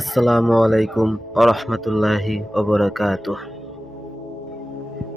আসসালামু আলাইকুম আরহামতুল্লাহি ওবরাকাত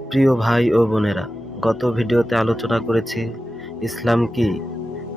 প্রিয় ভাই ও বোনেরা, গত ভিডিওতে আলোচনা করেছি ইসলাম কি,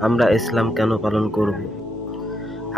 আমরা ইসলাম কেন পালন করব?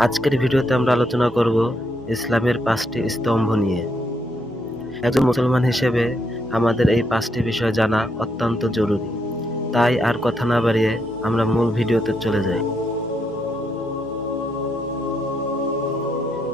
আজকের ভিডিওতে আমরা আলোচনা করব ইসলামের পাঁচটি স্তম্ভ নিয়ে। একজন মুসলমান হিসেবে আমাদের এই পাঁচটি বিষয় জানা অত্যন্ত জরুরি। তাই আর কথা না বাড়িয়ে আমরা মূল ভিডিওতে চলে যাই।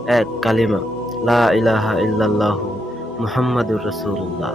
এক কালিমা, লা ইলাহা ইল্লাল্লাহু মুহাম্মাদুর রাসূলুল্লাহ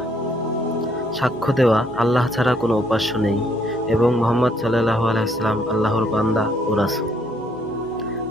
সাক্ষ্য দেওয়া, আল্লাহ ছাড়া কোনো উপাস্য নেই এবং মোহাম্মদ আলাইহি সাল্লাম আল্লাহর বান্দা ও রাসূল।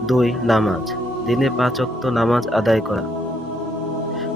দুই, নামাজ, দিনে পাঁচ ওয়াক্ত নামাজ আদায় করা।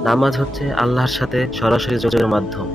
নামাজ হচ্ছে আল্লাহর সাথে সরাসরি যোগাযোগের মাধ্যম।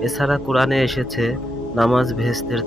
এছাড়া কোরআনে এসেছে, নামাজ ভেস্তের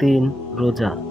তিন, রোজা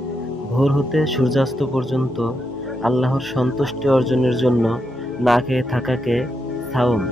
ভোর হতে সূর্যাস্ত পর্যন্ত আল্লাহর সন্তুষ্টি অর্জনের জন্য না খেয়ে থাকাকে সাওম,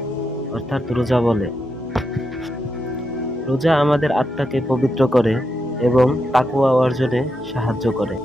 অর্থাৎ রোজা বলে। রোজা আমাদের আত্মাকে পবিত্র করে এবং তাকুয়া অর্জনে সাহায্য করে।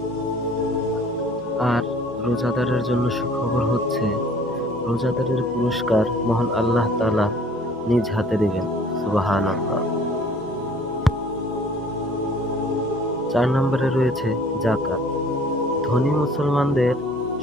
আর রোজাদারের জন্য সুখবর হচ্ছে, রোজাদারের পুরস্কার মহান আল্লাহ তালা নিজ হাতে দিবেন। সুবাহান চার নম্বরে রয়েছে জাকাত ধনী মুসলমানদের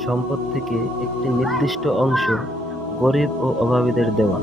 সম্পদ থেকে একটি নির্দিষ্ট অংশ গরিব ও অভাবীদের দেওয়া।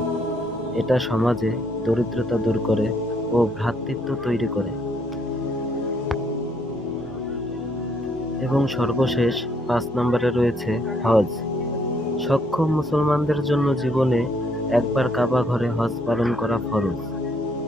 এটা সমাজে দরিদ্রতা দূর করে ও ভ্রাতৃত্ব তৈরি করে। এবং সর্বশেষ পাঁচ নম্বরে রয়েছে হজ। সক্ষম মুসলমানদের জন্য জীবনে একবার কাবা ঘরে হজ পালন করা ফরজ।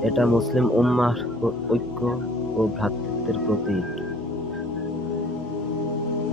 এটা মুসলিম উম্মাহ ঐক্য ও ভ্রাতৃত্বের প্রতীক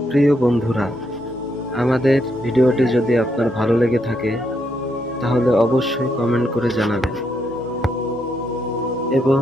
প্রিয় বন্ধুরা, আমাদের ভিডিওটি যদি আপনার ভালো লেগে থাকে, তাহলে অবশ্যই কমেন্ট করে জানাবেন। এবং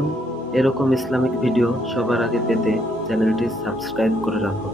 এরকম ইসলামিক ভিডিও সবার আগে পেতে চ্যানেলটি সাবস্ক্রাইব করে রাখুন।